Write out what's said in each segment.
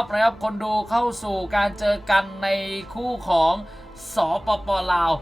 ครับนะครับคนดูเข้าสู่การเจอกันในคู่ของสปปลาว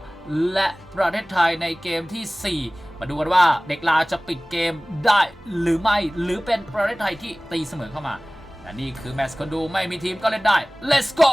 และประเทศไทยในเกมที่ 4 มาดูกันว่าเด็กลาวจะปิดเกมได้หรือไม่หรือเป็นประเทศไทยที่ตีเสมอเข้ามาและนี่คือแมตช์คนดูไม่มีทีมก็เล่นได้ let's go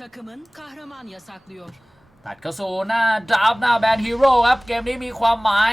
Takımın kahraman yasaklıyor. ตัดเข้าสู่หน้าดราฟหน้าแบนฮีโร่ครับ เกมนี้มีความหมาย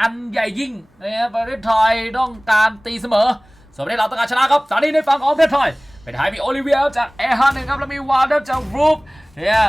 อันใหญ่ยิ่งนะครับประเทศไทยต้องการตีเสมอ ส่วนประเทศเราต้องการชนะครับสานีในฝั่งของประเทศไทยเป็นไทยมีโอลิเวียจากแอร์ฮันหนึ่งครับแล้วมีวาร์ดจากรูปเนี่ย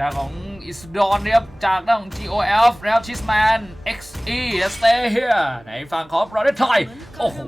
ด้านของอิสดอนนะครับจากด้านของ GOF แล้วชิสแมน XE Stay Here ในฝั่งของประเทศไทย โอ้โห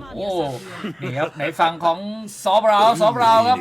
นี่ครับในฝั่งของซอบราซอบราครับ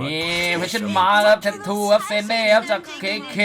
มีเพชรมาครับเททูครับเซเน่ครับจาก KK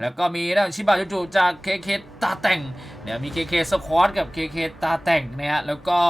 แล้วก็มีด้านชิบะจูจูจาก KK ตาแต่งเนี่ยมี KK สควอตกับ KK ตาแต่งนะฮะแล้วก็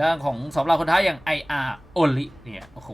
ด้านของสำหรับคนท้ายอย่าง IR โอลิเนี่ยโอ้โห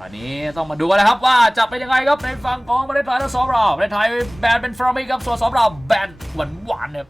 อันนี้ต้องมาดูกันนะครับว่าจะเป็นยังไงครับในฝั่งของประเทศไทยและสอบเราประเทศไทยแบนเป็นฟรอมิกครับส่วนสอบเราแบนหวานหวานๆเนี่ย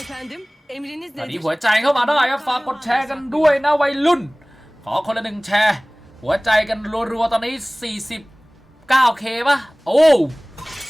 Efendim, emriniz ตอนนี้ nedir? หัวใจเข้ามาได้ครับฝากกดแชร์กันด้วยนะวัยรุ่น ขอคนละหนึ่งแชร์ หัวใจกันรัวๆตอนนี้ 49k ป่ะ โอ้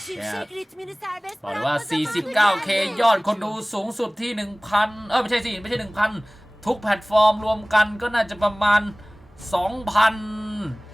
Şimşek ritmini serbest บอกเลยว่า bırakma 49k ยอดคนดูสูงสุดที่ 1,000 เออไม่ใช่สิไม่ใช่ 1,000 ทุกแพลตฟอร์มรวมกันก็น่าจะประมาณ 2,000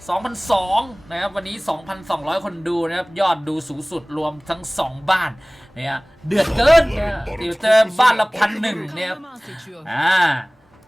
2,200นะครับวันนี้ 2,200 คนดูนะครับ ยอดดูสูงสุดรวมทั้ง 2 บ้านเนี่ยเดือดเกินเนี่ยติวเตอร์บ้านละพันหนึ่งเนี่ย Kahraman seçiyor. อ่า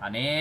อันนี้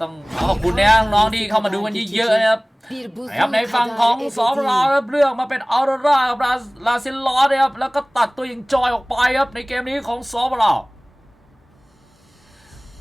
ต้องขอขอบคุณนะน้องๆที่เข้ามาดูกันเยอะๆนะครับ Bir buzun นะครับในฝั่งของ kadar สอง ebedi. เราครับเลือกมาเป็นอัลรากับลาลาเซนลอสนะครับแล้วก็ตัดตัวยิงจอยออกไปครับในเกมนี้ของสองเรา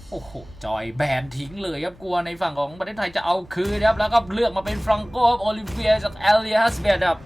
โอ้โหจอยแบนทิ้งเลยครับกลัวในฝั่งของประเทศไทยจะเอาคืนนะครับแล้วก็เลือกมาเป็นฟรังโกครับโอลิเวียจากเอลเลียฮัสเบียดครับ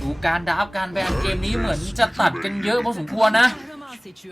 ดูการดับการแบนเกมนี้เหมือนจะตัดกันเยอะพอสมควรนะ Kahraman seçiyor.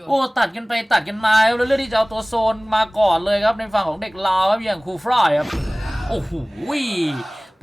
โอ้ตัดกันไปตัดกันมาแล้วเลือกที่จะเอาตัวโซนมาก่อนเลยครับในฝั่งของเด็กลาวครับอย่างครูฟรายครับโอ้โห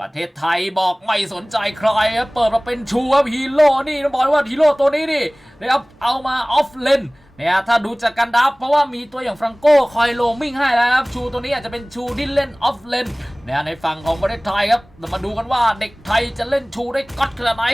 ประเทศไทยบอกไม่สนใจใครครับเปิดมาเป็นชูครับฮีโร่นี่ต้องบอกว่าฮีโร่ตัวนี้นี่นะครับเอามาออฟเลน เนี่ยถ้าดูจากการดับเพราะว่ามีตัวอย่างฟรังโก้คอยโลมิ่งให้แล้วครับชูตัวนี้อาจจะเป็นชูที่เล่นออฟเลนเนี่ยในฝั่งของประเทศไทยครับเรามาดูกันว่าเด็กไทยจะเล่นชูได้ก๊อตขนาดไหน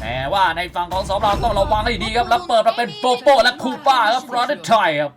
แต่ว่าในฝั่งของสองเราต้องระวังให้ดีครับแล้วเปิดมาเป็นโปโปและคูป้าครับประเทศไทยครับ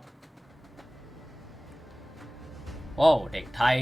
โอ้เด็กไทย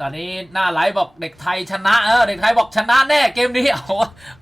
ตอนนี้หน้าไลฟ์บอกเด็กไทยชนะเออเด็กไทยบอกชนะแน่เกมนี้เอา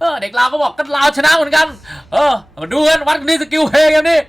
เออเด็กลาวก็บอกกันลาวชนะเหมือนกัน เออมาดูกันวัดกันที่สกิลเพลย์เกมนี้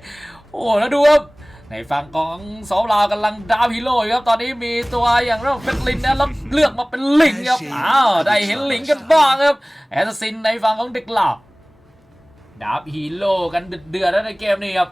โอ้แล้วดูครับในฝั่งของสองลาวกำลังดาวฮีโร่อยู่ครับตอนนี้มีตัวอย่างเรื่องเฟกลินนะแล้วเลือกมาเป็นลิงครับอ้าวได้เห็นลิงกันบ้างครับแอสซินในฝั่งของเด็กลาวดาบฮีโร่กันเดือดๆแล้วในเกมนี้ครับ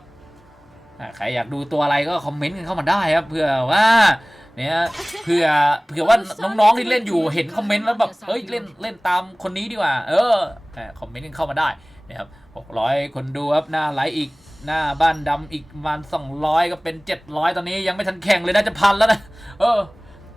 อะใครอยากดูตัวอะไรก็คอมเมนต์กันเข้ามาได้ครับเผื่อว่าเนี่ยเผื่อเผื่อว่าน้องๆที่เล่นอยู่เห็นคอมเมนต์แล้วแบบเอ้ยเล่นเล่นตามคนนี้ดีกว่า เอออะคอมเมนต์กันเข้ามาได้ นะครับ600 คนดูครับหน้าไหลอีกหน้าบ้านดำอีกประมาณ200 ก็เป็น 700 ตอนนี้ยังไม่ทันแข่งเลยน่าจะพันแล้วนะเออ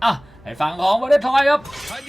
อะในฝั่งของประเทศไทยครับ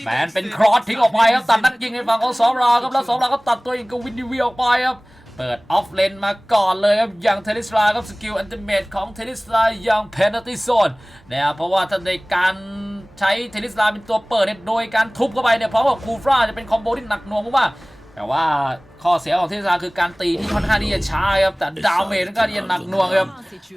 แบนเป็นครอสทิ้งออกไปครับตัดนักยิงในฝั่งของสอมราครับแล้วสอมราก็ตัดตัวเองกับวินดีวีออกไปครับเปิดออฟเลนมาก่อนเลยครับ อย่างเทลิสลาครับสกิลอันติเมตของเทลิสลาอย่างเพน a ติโซนนะครับเพราะว่าถ้าในการใช้เทลิสลาเป็นตัวเปิดเนี่ยโดยการทุบเข้าไปเนี่ยพราะว่าคูฟราจะเป็นคอมโบที่หนักหน่วงมากแต่ว่าข้อเสียของเทลิสลาคือการตีที่ค่อนข้างที่จะช้าครับ แต่ดาเมจก็จะหนักหน่วงครับ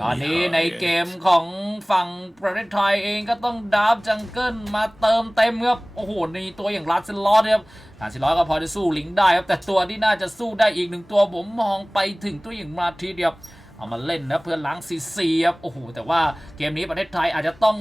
ตอนนี้ในเกมของฝั่งประเทศไทยเองก็ต้องดับจังเกิลมาเติมเต็มครับ โอ้โหในตัวอย่างลาเซนลอสครับลาเซนลอสก็พอจะสู้ลิงได้ครับ แต่ตัวที่น่าจะสู้ได้อีกหนึ่งตัวผมมองไปถึงตัวอย่างมาทีเดียวเอามาเล่นนะเพื่อล้างซีซีครับ โอ้โหแต่ว่าเกมนี้ประเทศไทยอาจจะต้อง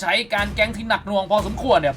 ใช้การแก๊งที่หนักหน่วงพอสมควรเนี่ย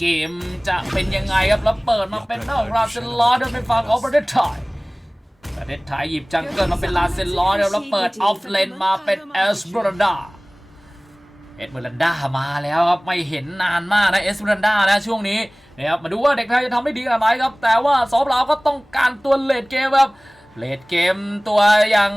เลดเกมจะเป็นยังไงครับแล้วเปิดมาเป็นเอ้าลาเซนลอสในฝั่งของประเทศไทยประเทศไทยหยิบจังเกิลมาเป็นลาเซนลอสแล้วเปิดออฟเลนมาเป็นเอสเบรันดาเอสเบรันดามาแล้วครับไม่เห็นนานมากนะเอสเบรันดานะช่วงนี้นะครับมาดูว่าเด็กไทยจะทำได้ดีขนาดไหนครับ แต่ว่าซอฟเราก็ต้องการตัวเลดเกมครับเลดเกมตัวอย่าง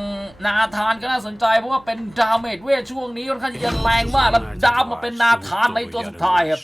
นาธานก็น่าสนใจ เพราะว่าเป็นดาเมจเวทช่วงนี้ค่อนข้างจะแรงมากแล้วดาวมาเป็นนาธานในตัวสุดท้ายครับ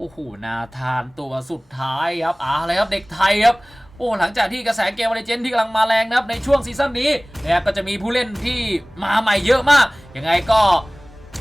โอ้โหนาธานตัวสุดท้ายครับอ่าเลยครับเด็กไทยครับโอ้หลังจากที่กระแสเกมวอลเลเจนที่กำลังมาแรงนะครับในช่วงซีซั่นนี้นะครับก็จะมีผู้เล่นที่มาใหม่เยอะมาก ยังไงก็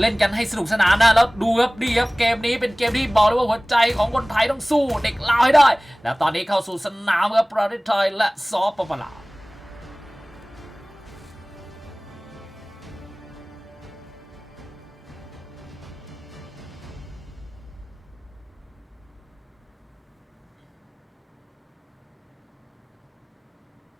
เล่นกันให้สนุกสนานนะแล้วดูครับดีครับเกมนี้เป็นเกมที่บอกเลยว่าหัวใจของคนไทยต้องสู้เด็กลาวให้ได้ แล้วตอนนี้เข้าสู่สนามครับประเทศไทยและซอฟปปลาว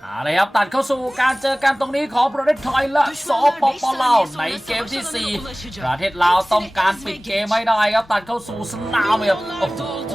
เอาเลยครับตัดเข้าสู่การเจอกันตรงนี้ของประเทศไทยและสปปลาวในเกมที่ 4 ประเทศลาวต้องการปิดเกมไม่ได้ครับตัดเข้าสู่สนามเลยครับโอ้โห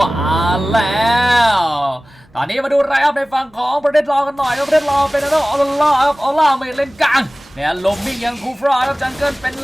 มาแล้ว ตอนนี้มาดูไรอัพในฝั่งของประเทศลาวกันหน่อยครับประเทศลาวเป็นอะไรออลล่าครับออลล่าไม่เล่นกลางเนี่ยลมมิ่งยังคูฟรายครับจังเกิลเป็น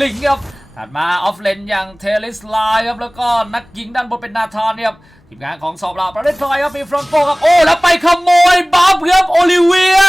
ลิงครับ ถัดมาออฟเลนอย่างเทลิสไลครับแล้วก็นักยิงด้านบนเป็นนาธานครับทีมงานของสอบลาประเทศไทยครับมีฟรองโกครับโอ้แล้วไปขโมยบัฟครับโอลิเวีย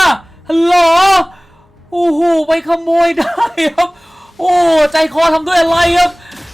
ฮัลโหลโอ้โหไปขโมยได้ครับ โอ้ใจคอทำด้วยอะไรครับ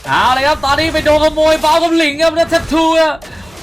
เอาเลยครับตอนนี้ไปโดนขโมยบัฟกับหลิงครับนะแททูอะ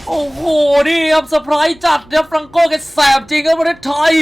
โอ้โหนี่ครับเซอร์ไพรส์จัดครับฟรังโกแกแสบจริงครับประเทศไทย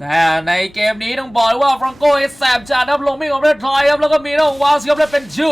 แต่ในเกมนี้ต้องบอกเลยว่าฟรังโกเอสแซมจานครับลงมิ่งของประเทศไทยครับแล้วก็มีน้องวาสครับและเป็นชู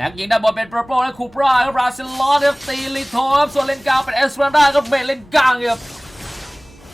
นักยิงด้านบนเป็นโปรโปรและคูปราครับบราซิลลอนครับตีลิโทครับส่วนเลนกลางเป็นเอสเปรนดาครับเมเลนกลางครับ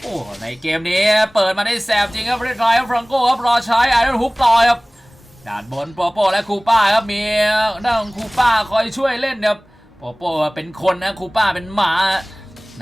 โอ้ในเกมนี้เปิดมาได้แสบจริงครับประเทศไทยครับฟรังโกครับรอใช้ไอรอนฮุกต่อครับด้านบนโปรโปและคูป้าครับมีด้านของคูป้าคอยช่วยเล่นครับโปรโปเป็นคนนะคูป้าเป็นหมา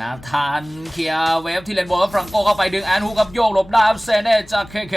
นาธานเคลียร์เวฟที่เลนโบว์ครับฟรังโกเข้าไปดึงแอนฮูกับโยกหลบได้ครับเซเน่จากเคเค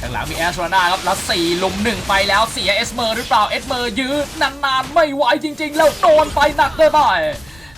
ข้างหลังมีแอสรานาครับแล้วสี่ลุมหนึ่งไปแล้วเสียเอสเมอร์หรือเปล่าเอสเมอร์ยืดนานๆไม่ไหวจริง ๆ แล้วโดนไปหนักเลยไป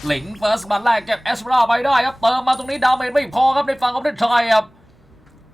หลิงเฟิร์สบัตแรกเก็บแอสราไปได้ครับเติมมาตรงนี้ดาเมจไม่พอครับในฝั่งของประเทศไทยครับ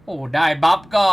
โอ้ได้บัฟก็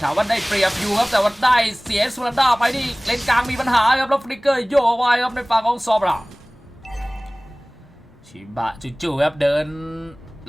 ถามว่าได้เปรียบอยู่ครับแต่ว่าได้เสียสุรันดาไปที่เลนกลางมีปัญหาครับแล้วฟลิกเกอร์โยกเอาไว้ครับในฝั่งของซอบรา ชิบะจู่ๆครับเดิน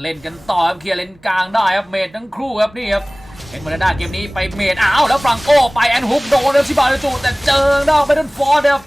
เล่นกันต่อครับเคลียร์เลนกลางได้ครับเมดทั้งครู่ครับนี่ครับเอ็นมาด้าเกมนี้ไปเมดอ้าวแล้วฟรังโก้ไปแอนฮุกโดนแล้วชิบะจู่ๆแต่เจอดาวไปดนฟอร์ดครับ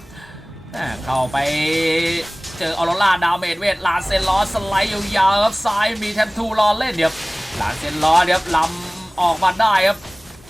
เข้าไปเจอออโรราดาวเมดเวทลานเซนลอสสไลด์ยาวๆครับซ้ายมีแทนทูรอเล่นครับลานเซนลอสครับลำออกมาได้ครับ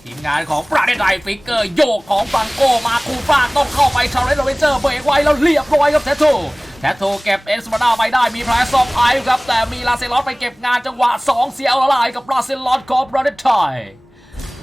ทีมงานของประเทศไทยฟิกเกอร์โยกของฟังโกมาคูฟ้าต้องเข้าไปชาร์เลนโรเวนเจอร์เบรกไว้แล้วเรียบร้อยครับแททู แททูเก็บเอสมาดาไปได้มีแพลายซอฟไอครับ แต่มีลาเซลอสไปเก็บงานจังหวะ 2 เสียละลายกับลาเซลอสของประเทไทย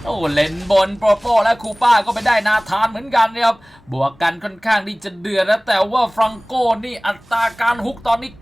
โอ้เลนบนโปรโปและคูป้าก็ไปได้นาธานเหมือนกันนะครับ บวกกันค่อนข้างที่จะเดือดนะแต่ว่าฟรังโกนี่อัตราการฮุกตอนนี้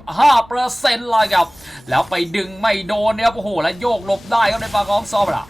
95%เซ็นต์เลยครับ แล้วไปดึงไม่โดนนะครับโอ้โห แล้วโยกหลบได้ครับในฝั่งของซอบรา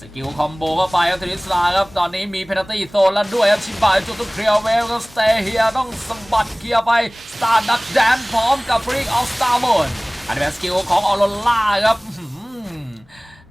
สกิลคอมโบเข้าไปครับเทนิสลาครับ ตอนนี้มีเพนัลตี้โซนแล้วด้วยครับ ชิบะจุดต้องเคลียร์เวลก็สเตย์เฮียต้องสะบัดเคลียร์ไปสตาร์ดักแดนพร้อมกับฟรีออฟสตาร์มอนอันนี้เป็นสกิลของออโรล่าครับ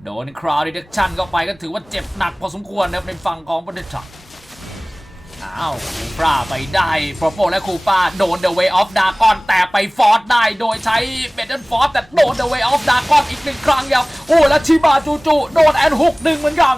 โดนคราวดิเดชันเข้าไปก็ถือว่าเจ็บหนักพอสมควรนะครับในฝั่งของประเทศไทย อ้าวคูปราไปได้โปรโปและคูปาโดนเดอะเวย์ออฟดากอนแต่ไปฟอร์สได้โดยใช้เบดเดนฟอร์สแต่โดนเดอะเวย์ออฟดากอนอีกหนึ่งครั้งครับโอ้แล้วชิบาจูจูโดนแอนฮุกหนึ่งเหมือนกัน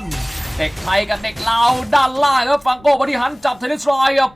เด็กไทยกับเด็กลาวด้านล่างครับฟังโกบริหันจับเทนนิสรอยครับ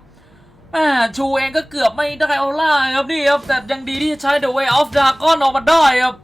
แม่ชูเองก็เกือบไม่ได้เอาล่าครับนี่ครับแต่ยังดีที่ใช้ The Way of Dragon ออกมาได้ครับ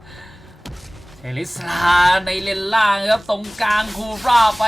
เอลิสลาในเลนล่างครับตรงกลางคูราไป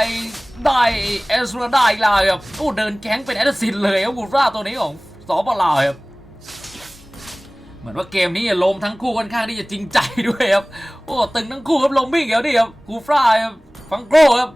ได้เอสราได้อีกแล้วครับโอ้เดินแก๊งเป็นแอดซินเลยครับคูราตัวนี้ของสอปลาวครับเหมือนว่าเกมนี้ลมทั้งคู่ค่อนข้างที่จะจริงใจด้วยครับโอ้ตึงทั้งคู่ครับลมมิ่งเดี๋ยวนี่ครับคูฟราครับฟังโกรครับ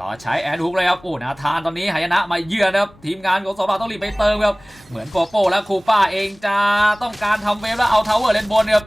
รอใช้แอนฮุกเลยครับโอ้นาธานตอนนี้หายนะมาเยือนนะครับทีมงานของสบาต้องรีบไปเติมครับเหมือนโปโป้และคูป้าเองจะต้องการทำเวฟแล้วเอาทาวเวอร์เลนบนครับ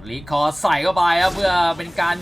ดลีคอใส่เข้าไปครับเพื่อเป็นการ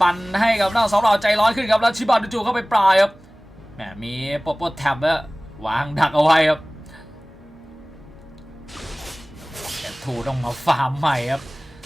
ปั่นให้กับน้องสองเราใจร้อนขึ้นครับแล้วชิบาดูจูเข้าไปปลายครับแหมมีโปโปแท็บแล้ววางดักเอาไว้ครับแต่ทูต้องมาฟาร์มใหม่ครับ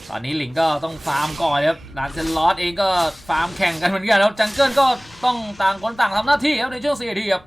ตอนนี้หลิงก็ต้องฟาร์มก่อนครับดานเซนลอสเองก็ฟาร์มแข่งกันเหมือนกันแล้วจังเกิลก็ต้องต่างคนต่างทำหน้าที่ครับในช่วงสี่นาทีครับ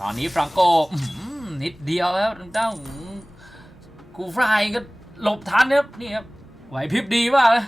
ตอนนี้ฟรังโกนิดเดียวครับทางด้ากูฟรายก็หลบทันครับนี่ครับ ไหวพริบดีมากเลย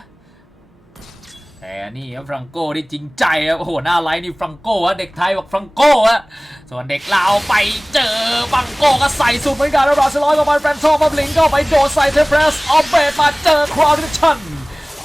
แต่นี่ครับฟรังโก้ที่จริงใจครับโอ้โหหน้าไลน์นี่ฟรังโก้อะเด็กไทยบอกฟรังโก้อะส่วนเด็กลาวไปเจอฟรังโก้ก็ใส่สุดเหมือนกันแล้วบราซิลอยก็มาแฟนซอมมาบลิงก็ไปโดนใส่เทมเรสออฟเบดมาเจอคราวดิชั่น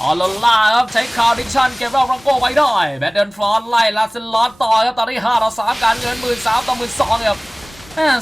ออลล่าครับใช้คราวดิชั่นเก็บเราฟรังโก้ไว้ได้แบดเดินฟลอนไล่ลาเซนลอสต่อครับตอนนี้5ต่อ3การเงินหมื่นสามต่อหมื่นสองครับ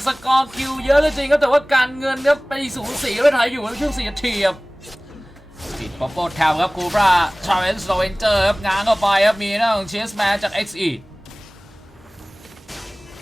สกอร์คิวเยอะก็จริงครับแต่ว่าการเงินเนี่ยไปสูงสีไม่ถ่ายอยู่ในช่วงสี่ทีครับ ติดป๊อปโปแทมครับกูปราชาเวนสโลเวนเจอร์ครับง้างเข้าไปครับมีหน้าของเชสแมนจาก XE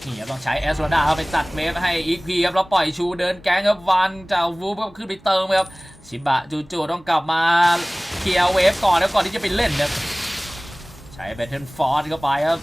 นี่ครับต้องใช้แอสโรดาไปตัดเวฟให้อีกพีครับแล้วปล่อยชูเดินแก๊งครับวันจากวูฟก็ขึ้นไปเติมครับชิบะจูจูต้องกลับมาเคลียร์เวฟก่อนแล้วก่อนที่จะไปเล่นครับใช้แบทเทิลฟอร์ดเข้าไปครับ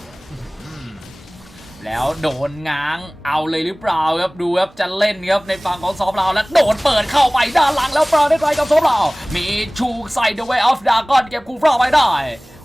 แล้วโดนง้างเอาเลยหรือเปล่าครับดูครับจะเล่นครับในฝั่งของซอฟเราแล้วโดนเปิดเข้าไปด้านหลังแล้วเปราได้ไรกับซอฟเรามีชูใส่เดอะเวออฟดากอนเก็บคูฟราไว้ได้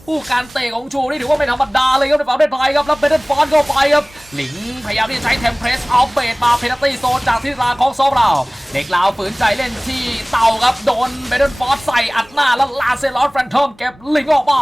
ผู้การเตะของชูนี่ถือว่าไม่ธรรมดาเลยครับในฝั่งเทศไทยครับแล้วเบนเดนฟอนเข้าไปครับหลิงพยายามที่จะใช้เทมเพรสเอาเบดมาเพนัลตี้โซนจากที่ลางของซอฟเราเด็กลาวฝืนใจเล่นที่เต่าครับโดนเบนเดนฟอนใส่อัดหน้าแล้วลาเซลอสแฟนทอมเก็บลิงออกไป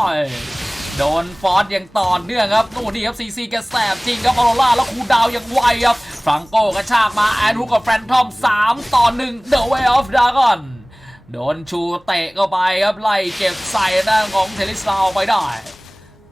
โดนฟอสอย่างต่อเนื่องครับนู่นนี่ครับซีซีแกแสบจริงครับออโรล่าแล้วคูดาวอย่างไวครับฟรังโกกระชากมาแอนฮูกับแฟนทอม 3 ต่อ1 The Way of Dragon โดนชูเตะเข้าไปครับไล่เก็บใส่ด้านของเทลิสลาวไปได้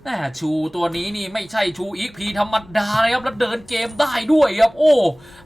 แต่ชูตัวนี้นี่ไม่ใช่ชูอีกพีธรรมดาเลยครับแล้วเดินเกมได้ด้วยครับโอ้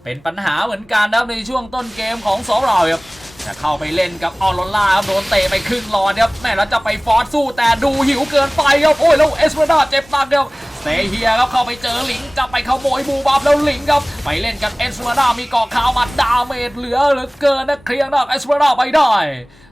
เป็นปัญหาเหมือนกันนะครับในช่วงต้นเกมของสองเราครับ จะเข้าไปเล่นกับออโรล่าครับโดนเตะไปครึ่งหลอดครับแม่แล้วจะไปฟอร์สสู้แต่ดูหิวเกินไปครับโอ้ยแล้วเอสเปรดาเจ็บหนักครับเซเฮียครับเข้าไปเจอหลิงจะไปขโมยบูบับแล้วหลิงครับไปเล่นกับเอสเปรดามีกาะขาวมาดาเมจเหลือเหลือเกินนะเคลียร์นอกเอสเปรดาไปได้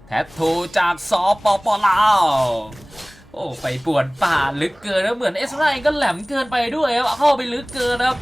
แทททูจากสปปลาวโอ้ไปปวนป่าลึกเกินแล้วเหมือนเอสเปรดาเองก็แหลมเกินไปด้วยครับเข้าไปลึกเกินครับ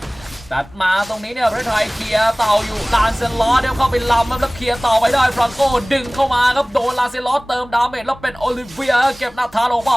ตัดมาตรงนี้เนี่ยประไทยเคลียร์เต่าอยู่ลานเซนลอสเนี่ยวเข้าไปลำแล้วเคลียร์ต่อไปได้ฟรังโกดึงเข้ามาครับโดนลานเซนลอสเติมดาเมจแล้วเป็นโอลิเวียเก็บหน้าท้าลงไป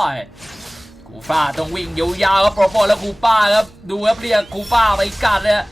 กูฟ้าต้องวิ่งยาวๆครับโปรโปแล้วคูป้าครับดูครับเรียกคูป้าไปกัดเลยอะ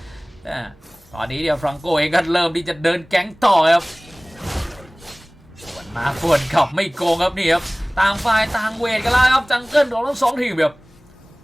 ตอนนี้เนี่ยวฟรังโกเองก็เริ่มที่จะเดินแก๊งต่อครับสวนมาฝวนขับไม่โกงครับนี่ครับต่างฝ่ายต่างเวทกันแล้วครับจังเกิลโดนทั้งสองทีมแบบ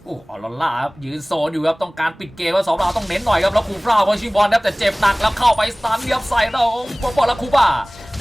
โอ้ออลล่าครับยืนโซนอยู่ครับต้องการปิดเกมว่าสองเราต้องเน้นหน่อยครับแล้วคูฟราก็ชิงบอลครับแต่เจ็บหนักแล้วเข้าไปสตันครับใส่เราปปแล้วคูบ้า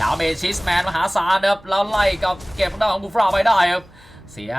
ดาวเมชิสแมนมหาศาลครับแล้วไล่กับเก็บด้าของคูฟราไปได้ครับเสีย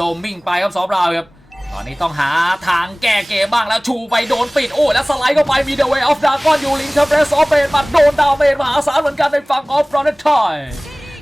ลมมิ่งไปครับสองเราครับตอนนี้ต้องหาทางแก้เกมบ้างแล้วชูไปโดนปิด โอ้ แล้วสไลด์เข้าไปมีเดอะเวย์ออฟดากอนอยู่ลิงเทอร์เบรสออฟเบนมาโดนดาวเมจมหาศาลเหมือนกันในฝั่งออฟรอนเนทอย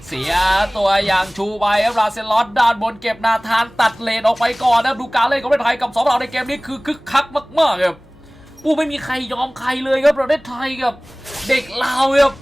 เสียตัวอย่างชูไปครับราเซลอสด้านบนเก็บนาธานตัดเลนออกไปก่อนนะดูการเล่นของประเทศไทยกับสองเราในเกมนี้คือคึกคักมากๆครับอู้ไม่มีใครยอมใครเลยครับประเทศไทยกับเด็กลาวครับ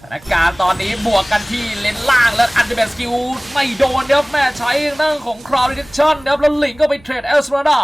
สถานการณ์ตอนนี้บวกกันที่เลนล่างแล้วอันเดอร์แบสกิลไม่โดนครับแม่ใช้เรื่องของคราวดิเทชั่นครับแล้วลิงก็ไปเทรดเอลสราดา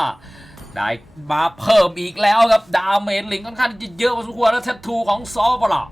ได้มาเพิ่มอีกแล้วครับดาเมจลิงค่อนข้างจะเยอะพอสมควรแล้วแทททูของซอฟต์ปะล่ะ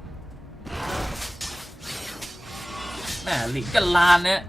มหลิงกับลานเนี่ย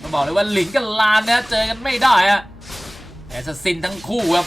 มาบอกเลยว่าหลิงกับลานเนี่ยเจอกันไม่ได้อะแอสซินทั้งคู่ครับ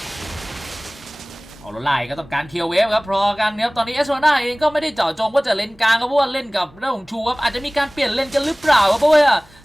เอาโรไลก็ต้องการเคียวเวฟครับพอกันครับตอนนี้เอสโรนาเองก็ไม่ได้เจาะจงว่าจะเล่นกลางครับเพราะว่าเล่นกับเรื่องของชูครับอาจจะมีการเปลี่ยนเล่นกันหรือเปล่าครับเพราะว่า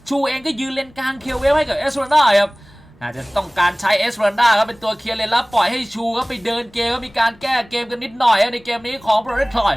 ชูเองก็ยืนเล่นกลางเคียวเวฟให้กับเอสโรนาครับอาจจะต้องการใช้เอสโรนาครับเป็นตัวเคลียร์เลนแล้วปล่อยให้ชูครับไปเดินเกมครับมีการแก้เกมกันนิดหน่อยในเกมนี้ของโปรเตทอย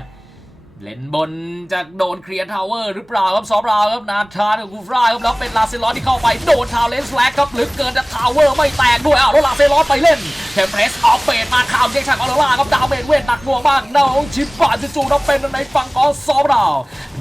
เล่นบนจะโดนเคลียร์ทาวเวอร์หรือเปล่าครับซอฟราครับนาธานกับกูฟรายครับแล้วเป็นลาเซลอสที่เข้าไปโดนทาวเลนสแลกครับลึกเกินจะทาวเวอร์ไม่แตกด้วยอ้าวแล้วลาเซลอสไปเล่นเทมเพลสออฟเฟดมาข่าวเช็คฉากออโรล่าครับดาวเมจเวทหนักหน่วงมากน้องชิปบาจู่ๆเราเป็นในฝั่งของซอฟรา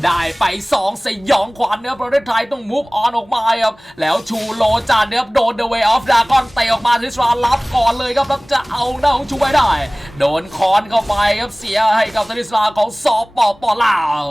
ได้ไป 2 สยองขวัญเนี่ยประเทศไทยต้องมูฟออนออกมาครับแล้วชูโลจานเนี่ยโดนเดอะเวออฟดากอนเตะออกมาทิสรารับก่อนเลยครับแล้วจะเอาน้องชูไว้ได้ โดนคอนเข้าไปครับเสียให้กับทิสราของซอฟปอปอลาว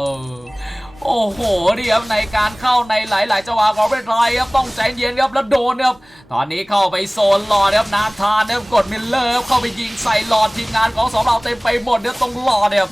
โอ้โหเดีครับในการเข้าในหลาย ๆจังหวะของเรดไลท์ครับต้องใจเย็นครับแล้วโดนครับ ตอนนี้เข้าไปโซนหลอดครับนาธานครับกดมิลเลอร์เข้าไปยิงใส่หลอดทีมงานของสองเราเต็มไปหมดเนี่ยตรงหลอดเนี่ย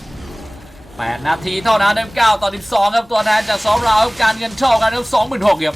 8นาทีเท่านั้นครับ9ต่อ12ครับตัวแทนจากสองเราครับการเงินเท่ากันครับ26,000ครับ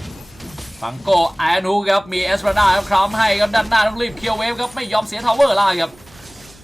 ฟังโกไอนูครับมีเอสราดาครับคล้ำให้ครับด้านหน้าต้องรีบเคลียร์เวฟครับไม่ยอมเสียทาวเวอร์ล่าครับ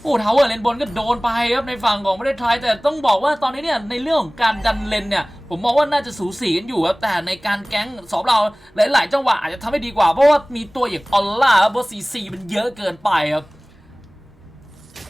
โอ้ทาวเวอร์เลนบนก็โดนไปครับในฝั่งของประเทศไทยแต่ต้องบอกว่าตอนนี้เนี่ยในเรื่องของการดันเลนเนี่ยผมมองว่าน่าจะสูสีกันอยู่ครับแต่ในการแก๊งสอบเราหลาย ๆ จังหวะอาจจะทำให้ดีกว่าเพราะว่ามีตัวอย่างออลล่าบเพราะซีซีมันเยอะเกินไปครับ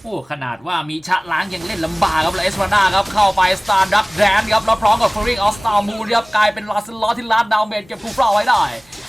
โอ้ขนาดว่ามีชะล้างยังเล่นลำบากครับแล้วเอสวานาครับเข้าไปสตาร์ดักแดนครับแล้วพร้อมกับฟริงออสตามูครับกลายเป็นลาสลอที่ลาดดาวเมจเก็บคูฟราไว้ได้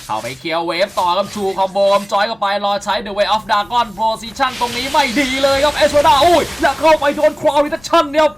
เข้าไปเคลียร์เวฟต่อครับชูคอมโบครับจอยเข้าไปรอใช้ The Way of Dragon Position ตรงนี้ไม่ดีเลยครับเอสวานาอุ้ยแล้วเข้าไปโดนคราวิทัชชั่นครับ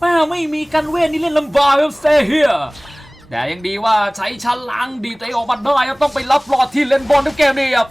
แม่ไม่มีกันเวทนี่เล่นลำบากครับ Stay here แต่ยังดีว่าใช้ชั้นล้างดีดตัวเองออกมาได้ครับต้องไปรับรอดที่เลนบอลทุกเกมนี้ครับ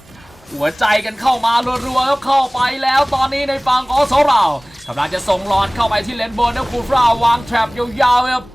หัวใจกันเข้ามารัวๆครับเข้าไปแล้วตอนนี้ในฝั่งของโซเรากำลังจะส่งหลอดเข้าไปที่เลนบนนะคูฟราวางแทรปยาวๆครับ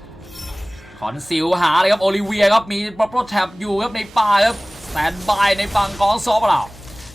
คอนซิลหาเลยครับโอลิเวียครับมีโปรโปรแทรปอยู่ครับในป่าครับแตนบายในฝั่งของโซเรา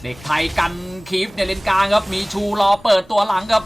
เด็กไทยกันคีฟในเลนกลางครับมีชูรอเปิดตัวหลังครับ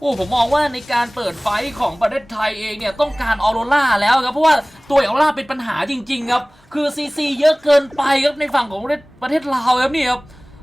โอ้ผมมองว่าในการเปิดไฟของประเทศไทยเองเนี่ยต้องการออโรล่าแล้วครับเพราะว่าตัวอย่างออโรล่าเป็นปัญหาจริง ๆ ครับ คือซีซีเยอะเกินไปครับในฝั่งของประเทศลาวครับนี่ครับ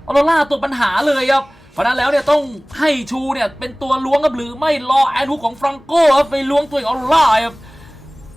ออโรล่าตัวปัญหาเลยครับเพราะนั้นแล้วเนี่ยต้องให้ชูเนี่ยเป็นตัวล้วงครับหรือไม่รอแอนฮูของฟรังโก้ครับไปล้วงตัวออโรล่าครับ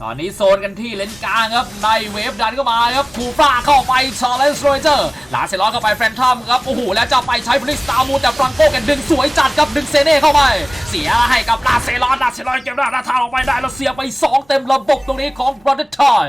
ตอนนี้โซนกันที่เลนกลางครับในเวฟดันเข้ามาครับคูฟ้าเข้าไปชาร์เลนสโรเจอร์ลาเซลอเข้าไปแฟนทอมครับโอ้โหแล้วจะไปใช้บริสตามูแต่ฟรังโก้กันดึงสวยจัดครับดึงเซเน่เข้าไป เสียให้กับลาเซลอลาเซลอเก็บหน้าหน้าทาออกไปได้แล้วเสียไป 2 เต็มระบบตรงนี้ของประเทศไทย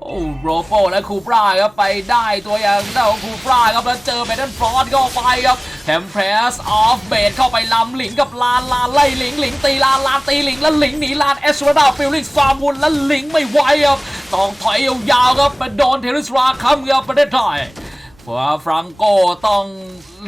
โอ้โรโปและคูปราครับไปได้ตัวอย่างได้ของคูปราครับแล้วเจอเบดเดนฟรอนเข้าไปครับเทมเพรสออฟเบดเข้าไปลำหลิงกับลานลานไล่หลิงหลิงตีลานลานตีหลิงแล้วหลิงหนีลานเอสราดาฟิลลิงฟาร์มุนแล้วหลิงไม่ไหวครับต้องถอยยาวๆครับไปโดนเทริสราคัมครับประเทศไทยเพราะว่าฟรังโกต้อง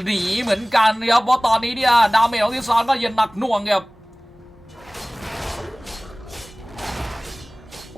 หนีเหมือนกันครับเพราะตอนนี้เนี่ยดาเมจของทิสรานก็ยังหนักหน่วงครับ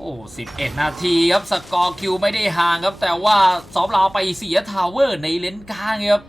โอ้11 นาทีครับ สกอร์คิวไม่ได้ห่างครับ แต่ว่าซอฟลาวไปเสียทาวเวอร์ในเลนกลางครับ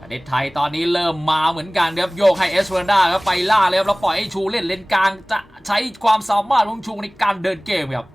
ประเทศไทยตอนนี้เริ่มมาเหมือนกันครับ โยกให้เอสเรนด้าครับไปล่าเลยครับ แล้วปล่อยให้ชูเล่นเลนกลาง จะใช้ความสามารถของชูในการเดินเกมครับ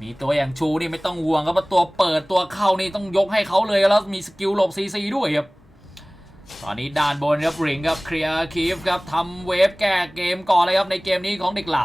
มีตัวอย่างชูนี่ไม่ต้องห่วงครับตัวเปิดตัวเข้านี่ต้องยกให้เขาเลยแล้วมีสกิลหลบซีซีด้วยครับตอนนี้ด้านบนครับริงครับเคลียร์คีฟครับทำเวฟแก้เกมก่อนเลยครับในเกมนี้ของเด็กเหล่า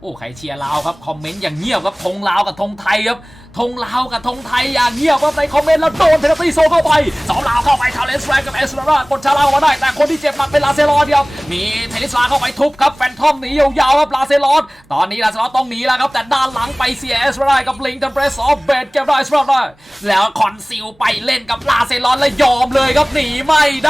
โอ้ใครเชียร์ลาวครับคอมเมนต์อย่างเงียบครับธงลาวกับธงไทยครับ ธงลาวกับธงไทยอย่างเงียบครับในคอมเมนต์แล้วโดนเทเลตีโซเข้าไปสองลาวเข้าไปชาเลนจ์แรงกับเอสเปรากดชาลาวมาได้ แต่คนที่เจ็บหนักเป็นลาเซลอนครับมีเทนิสลาเข้าไปทุบครับแฟนทอมหนียาวๆครับลาเซลอนตอนนี้ลาเซลอนต้องหนีแล้วครับแต่ด้านหลังไปเสียเอสรากับลิงทัมเบรสออฟเบดเก็บได้เอสราได้แล้วคอนซิลไปเล่นกับลาเซลอนและยอมเลยครับหนีไม่ไ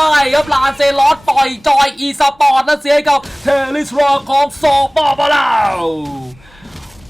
ด้ครับลาเซลอนปล่อยจอยอีสปอร์ตและเสียกับเทลิสราของโซปอปาลาว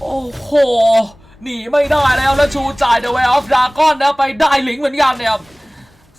โอ้โห หนีไม่ได้แล้วแล้วชูจ่าย The Way of Dragon นะไปได้หลิงเหมือนกันเนี่ย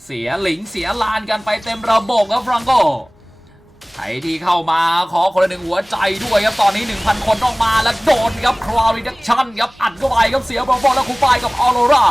เสียหลิงเสียลานกันไปเต็มระบบครับฟรังโกใครที่เข้ามาขอคนละหนึ่งหัวใจด้วยครับตอนนี้ 1,000 คนต้องมาแล้วโดนครับคราวรีดักชั่นครับอัดเข้าไปครับเสียบอลบอลแล้วคูปายกับออโรรา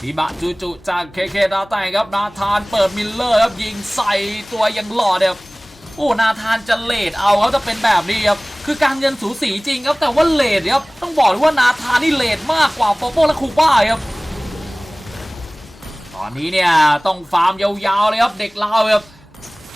ทีบะจูจูจากเคเคดาแตงครับนาธานเปิดมิลเลอร์ครับยิงใส่ตัวยังหล่อเนี่ย โอ้นาธานจะเลดเอาครับจะเป็นแบบนี้ครับคือการเงินสูสีจริงครับแต่ว่าเลดครับต้องบอกเลยว่านาธานนี่เลดมากกว่าโปโป้และคูป้าครับตอนนี้เนี่ยต้องฟาร์มยาวๆเลยครับเด็กลาวครับ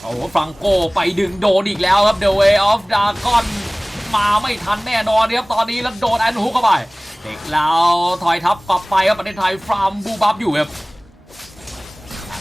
โอ้โหฟรังโกไปดึงโดนอีกแล้วครับ The Way of Dragon มาไม่ทันแน่นอนครับตอนนี้แล้วโดนแอนฮุกเข้าไป เด็กลาวถอยทับกลับไปครับประเทศไทยฟาร์มบูบับอยู่ครับ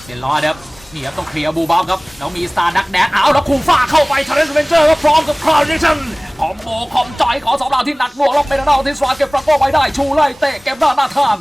เรียบร้อยครับ นี่ครับต้องเคลียร์บูบับครับแล้วมีสตาร์นักแดกเอาแล้วคูฟ้าเข้าไปทาร์เรนเวนเจอร์ก็พร้อมกับคราวดิชั่นคอมโบคอมจอยของสองดาวที่หนักหน่วงแล้วเป็นดาวที่สวาเก็บฟรังโกไว้ได้ชูไล่เตะเก็บหน้าหน้าทาน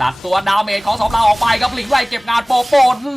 ตัดตัวดาวเมจของสองเราออกไปครับหลิงไล่เก็บงานโปโป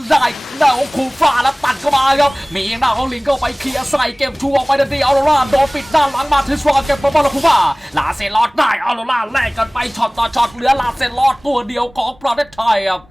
ได้ได้ของคูฟ้าแล้วตัดเข้ามาครับมีหน้าของหลิงเข้าไปเคลียร์ใส่เก็บชูออกไปทันทีเอาโรล่าโดนปิดด้านหลังมาทิสวาเก็บโปโปแล้วคูฟ้าลาเซลอดได้เอาโรล่าแลกกันไปช็อตต่อช็อตเหลือลาเซลอดตัวเดียวของประเทศไทยครับ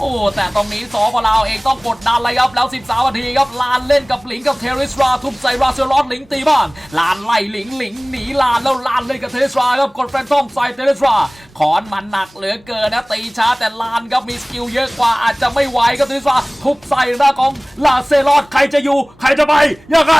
โอ้แต่ตรงนี้สปลาวเองต้องกดดันเลยครับแล้ว 13นาทีครับลานเล่นกับหลิงกับเทริสราทุบใส่ราเซลอสหลิงตีบ้านลานไล่หลิงหลิงหนีลานแล้วลานเล่นกับเทริสราครับกดแฟนทอมใส่เทริสราขอนมันหนักเหลือเกินนะตีช้าแต่ลานครับมีสกิลเยอะกว่าอาจจะไม่ไหวครับเทริสราทุบใส่หน้าของลาเซลอสใครจะอยู่ ใครจะไปยังไง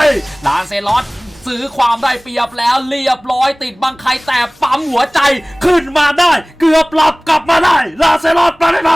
ลาเซลอสซื้อความได้เปรียบแล้วเรียบร้อยติดบังไครแต่ปั๊มหัวใจขึ้นมาได้ เกือบหลับกลับมาได้ ลาเซลอสมาได้ไหม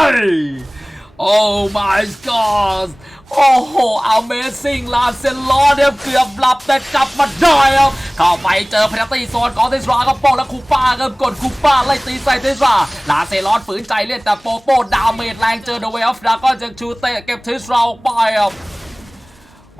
โอ้ my god โอ้โห amazing ลาเซลอเนี่ยเกือบหลับแต่กลับมาได้ครับ เข้าไปเจอพนัตตี้โซนของเทสรากับโปและคูป้าครับกดคูป้าไล่ตีใส่เทสราลาเซลอฝืนใจเล่นแต่โปโป้ดาเมจแรงเจอเดอะเวฟดาก็จะชูเตะเก็บเทสราออกไปครับ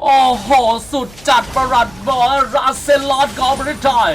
โอ้โห สุดจัดประหลัดบอลราเซลอดของประเทศไทย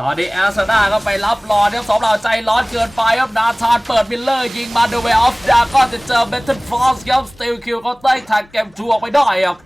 ตอนนี้แอสซาด้าก็ไปรับรอเนี่ยสองเราใจร้อนเกินไปครับนาธานเปิดมิลเลอร์ยิงมาเดอะเวออฟดาก็จะเจอเบทเทิลฟอสครับสตีลคิวเขาได้ท็กเกมทัวร์ไปได้ครับ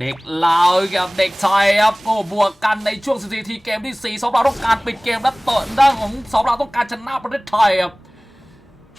เด็กลาวกับเด็กไทยครับโอ้บวกกันในช่วงสถิติเกมที่ 4สองเราต้องการปิดเกมและเปิดด้านของสองเราต้องการชนะประเทศไทยครับ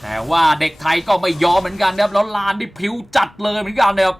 แต่ว่าเด็กไทยก็ไม่ยอมเหมือนกันครับแล้วลานที่พริ้วจัดเลยเหมือนกันนะครับ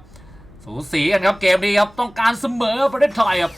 สูสีกันครับเกมนี้ครับต้องการเสมอประเทศไทยครับ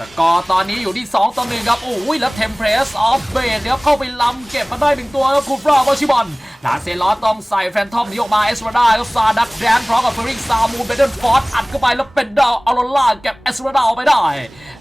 สกอร์ตอนนี้อยู่ที่ 2ต่อหนึ่งครับโอ้ยแล้วเทมเพรสออฟเบดครับเข้าไปล้ำเก็บมาได้หนึ่งตัวครับคูฟราวอชิบอนลาเซลอต้องใส่แฟนทอมนี้ออกมาเอสวาดาครับซาดักแดนพร้อมกับเฟริงซามูเบเดนฟอร์ดอัดเข้าไปแล้วเป็นดาวอารล่าเก็บเอสวาดาออกไปได้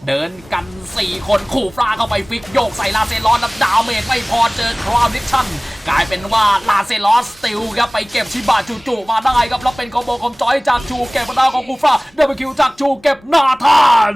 เดินกัน 4 คนขู่ฟราเข้าไปฟิกโยกใส่ลาเซลอสแล้วดาวเมจไม่พอเจอคราวดิชั่นกลายเป็นว่าลาเซลอสติลครับไปเก็บชิบะจูจูมาได้ครับแล้วเป็นคอมโบคอมจอยจากชูเก็บมาได้ของกูฟราเดบิคิวจากชูเก็บนาธาน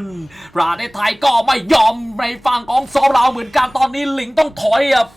ประเทศไทยก็ไม่ยอมในฝั่งของซอมเราเหมือนกันตอนนี้หลิงต้องถอยครับ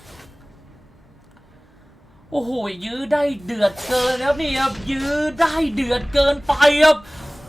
โอ้โหยื้อได้เดือดเกินครับนี่ครับยื้อได้เดือดเกินไปครับ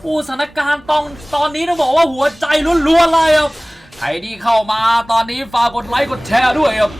อู้สถานการณ์ตอนตอนนี้ต้องบอกว่าหัวใจล้วนๆเลยครับใครที่เข้ามาตอนนี้ฝากกดไลค์กดแชร์ด้วยครับ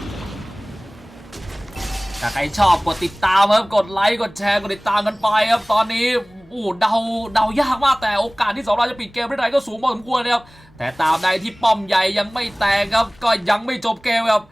ถ้าใครชอบกดติดตามครับกดไลค์กดแชร์กดติดตามกันไปครับตอนนี้อู้เดาเดายากมากแต่โอกาสที่สองเราจะปิดเกมได้ไหนก็สูงพอสมควรนะครับแต่ตามใดที่ป้อมใหญ่ยังไม่แตกครับ ก็ยังไม่จบเกมครับ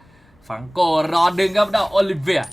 ฟังโกรอดึงครับดาวโอลิเวีย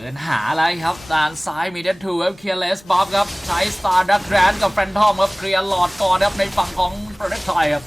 เดินหาอะไรครับด้านซ้ายมีเดนทูครับเคลียร์เลสบัฟครับ ใช้สตาร์ดักแกรนกับแฟนทอมครับเคลียร์หลอดก่อนครับในฝั่งของประเทศไทยครับ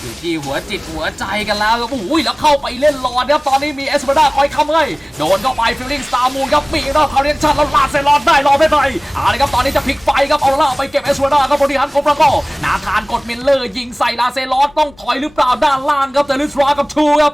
อยู่ที่หัวจิตหัวใจกันแล้วครับอุ้ยแล้วเข้าไปเล่นหลอดครับตอนนี้มีเอสเปราคอยคำให้โดนเข้าไปฟิลลิ่งสตาร์มูนครับมีรอบคาเรียนชันแล้วลาดเซลอนได้รอไม่ได้เอาเลยครับตอนนี้จะพลิกไฟครับเอาล่าไปเก็บเอสเปราครับบริหารครบแล้วก็นาธานกดมิลเลอร์ยิงใส่ลาเซลอนต้องถอยหรือเปล่าด้านล่างครับแต่ลิสรากับชูครับ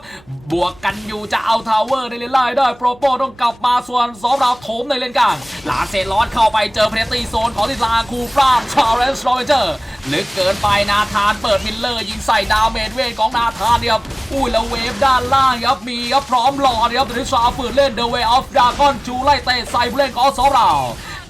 บวกกันอยู่จะเอาทาวเวอร์ในเลนไล่ได้โปรโปต้องกลับมาส่วนสองดาโถมในเลนกลางหลาเซลอนเข้าไปเจอเพนตีโซนของทิลาคูฟราชาร์เรนส์โรเจอร์ลึกเกินไปนาธานเปิดมิลเลอร์ ยิงใส่ดาวเมจเวทของนาธานเนี่ยอุ้ยแล้วเวฟด้านล่างครับมีครับพร้อมหลอดครับแต่ทิสลาฝืนเล่นเดอะเวออฟดากอนจูไล่เตะใส่ผู้เล่นของสองเรา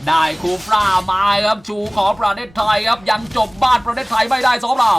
ได้คูฟรามาครับชูของประเทศไทยครับยังจบบ้านประเทศไทยไม่ได้สองเรา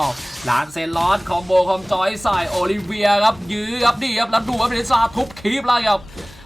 ลานเซนลอสคอมโบคอมจอยใส่โอลิเวียครับยื้อครับนี่ครับแล้วดูครับเดซาทุบคีบเลยครับ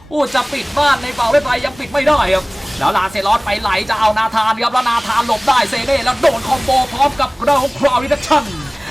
โอ้จะปิดบ้านในเป่าประเทศไทยยังปิดไม่ได้ครับแล้วลานเซนลอสไปไหลจะเอานาธานครับแล้วนาธานหลบได้เซเน่แล้วโดนคอมโบพร้อมกับเราคราวดิชั่น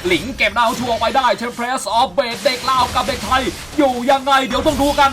หลิงเก็บดาวชัวร์ไว้ได้เทมเพรสออฟเบดเด็กลาวกับเด็กไทยอยู่ยังไงเดี๋ยวต้องดูกัน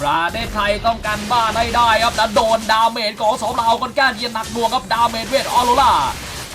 ประเทศไทยต้องการบ้านให้ได้ครับแล้วโดนดาเมจของสองเราคนแก้เยียนหนักหน่วงครับดาเมจเวทออโรล่า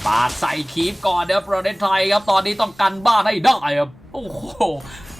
ปาดใส่คีบก่อนเดี๋ยวประเทศไทยครับตอนนี้ต้องการบ้านให้ได้ครับโอ้โห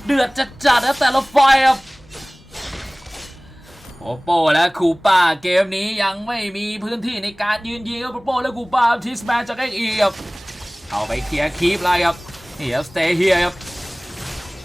เดือดจัดจัดๆนะแต่ละไฟครับโอโปและคูป้าเกมนี้ยังไม่มีพื้นที่ในการยืนยิงครับโอโปและคูป้าทิสแมนจากไอ้อีครับเอาไปเคลียร์คีบเลยครับนี่ครับสเตย์เฮียครับ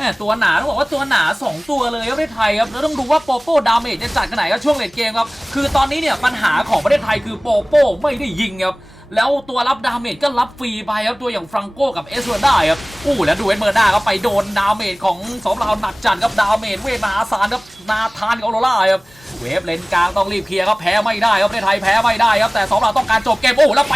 แหมตัวหนาต้องบอกว่าตัวหนา 2 ตัวเลยครับประเทศไทยครับแล้วต้องดูว่าโปโป้ดาเมจจะจัดกันไหนครับช่วงเลดเกมครับคือตอนนี้เนี่ยปัญหาของประเทศไทยคือโปโป้ไม่ได้ยิงครับแล้วตัวรับดาเมจก็รับฟรีไปครับตัวอย่างฟรังโก้กับเอสเวอร์ด้าครับอู้แล้วดูเอสเวอร์ด้าก็ไปโดนดาเมจของสองเราหนักจัดครับดาเมจเวมหาศาลครับนาธานกับออโรล่าครับเวฟเลนกลางต้องรีบเคลียร์ครับแพ้ไม่ได้ครับประเทศไทยแพ้ไม่ได้ครับแต่สองเราต้องการจบเกมโอ้แล้วไป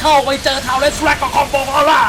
เข้าไปเจอทาวเลสแร็กกับคอมโบออร่า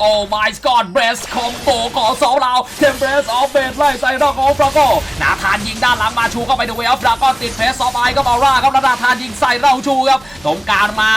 โอ้ my god เบรสคอมโบของสองเราเทมเบรสออฟเบสไล่ใส่ดอกของฟราโกนาธานยิงด้านหลังมาชูเข้าไปดูเวฟแล้วก็ติดเพสซอฟไอก็บอร่าครับแล้วนาธานยิงใส่เราชูครับตรงกลารมา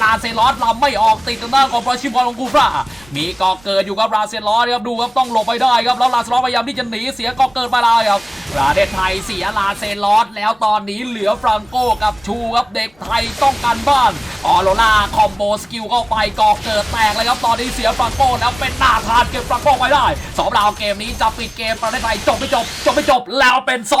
ลาเซลอสลำไม่ออกติดตรงหน้าของปราชิมบอลของกูฟรามีกอเกิดอยู่กับลาเซลอสครับดูครับต้องหลบไปได้ครับแล้วลาเซลอสพยายามที่จะหนีเสียกอเกิดไปเลยครับ ประเทศไทยเสียลาเซลอสแล้วตอนนี้เหลือฟรังโกกับชูครับเด็กไทยต้องการบ้านออโรล่าคอมโบสกิลเข้าไปกอเกิดแตกเลยครับตอนนี้เสียฟรังโกแล้วเป็นหน้าทานเก็บฟรังโกไว้ได้สองเราเกมนี้จะปิดเกมประเทศไทยจบไม่จบจบไม่จบแล้วเป็นซ้อ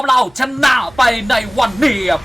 มเราชนะไปในวันนี้ครับ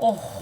โอ้โห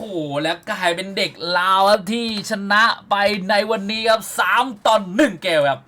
แล้วกลายเป็นเด็กลาวครับที่ชนะไปในวันนี้ครับ3ต่อ1เกมครับ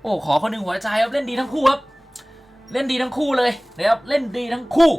โอ้ขอคนหนึ่งหัวใจครับเล่นดีทั้งคู่ครับ เล่นดีทั้งคู่เลยนะครับเล่นดีทั้งคู่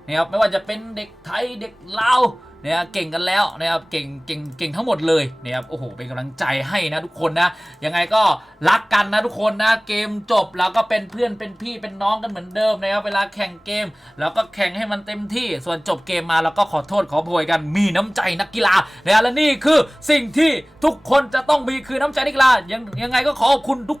นะครับไม่ว่าจะเป็นเด็กไทยเด็กลาว นะครับเก่งกันแล้วนะครับเก่งเก่งเก่งทั้งหมดเลยนะครับโอ้โหเป็นกำลังใจให้นะทุกคนนะยังไงก็รักกันนะทุกคนนะเกมจบแล้วก็เป็นเพื่อนเป็นพี่เป็นน้องกันเหมือนเดิมนะครับเวลาแข่งเกม แล้วก็แข่งให้มันเต็มที่ ส่วนจบเกมมาแล้วก็ขอโทษขอโพยกันมีน้ำใจนักกีฬานะและนี่คือสิ่งที่ทุกคนจะต้องมีคือน้ำใจนักกีฬายังยังไงก็ขอขอบคุณทุก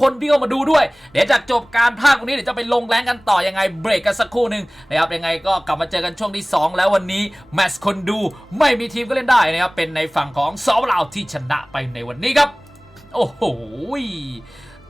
คนที่เข้ามาดูด้วย เดี๋ยวจากจบการภาควันนี้เดี๋ยวจะไปลงแรงกันต่อยังไงเบรกกันสักครู่หนึ่งนะครับยังไงก็กลับมาเจอกันช่วงที่ 2 แล้ววันนี้แมตช์คนดูไม่มีทีมก็เล่นได้นะครับ เป็นในฝั่งของซอฟลาวที่ชนะไปในวันนี้ครับ โอ้โห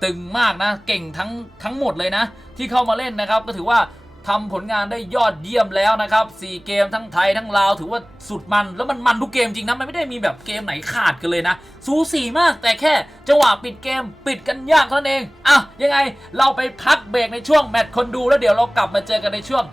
ตึงมากนะ เก่งทั้งทั้งหมดเลยนะ ที่เข้ามาเล่นนะครับ ก็ถือว่าทำผลงานได้ยอดเยี่ยมแล้วนะครับ 4 เกมทั้งไทยทั้งลาว ถือว่าสุดมันแล้วมันมันทุกเกมจริงนะ มันไม่ได้มีแบบเกมไหนขาดกันเลยนะ สูสีมากแต่แค่จังหวะปิดเกมปิดกันยากเท่านั้นเองอะยังไงเราไปพักเบรกในช่วงแมตช์คนดูแล้วเดี๋ยวเรากลับมาเจอกันในช่วง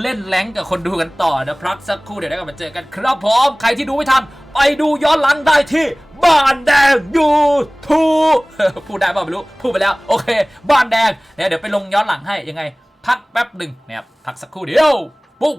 เล่นแรงกับคนดูกันต่อนะพักสักครู่เดี๋ยวได้กลับมาเจอกันครับผมใครที่ดูไม่ทัน ไปดูย้อนหลังได้ที่บ้านแดงยูทูพูดได้ป่าไม่รู้ พูดไปแล้ว โอเค บ้านแดงเนี่ยเดี๋ยวไปลงย้อนหลังให้ยังไง พักแป๊บหนึ่งนะครับพักสักครู่เดียวปุ๊บ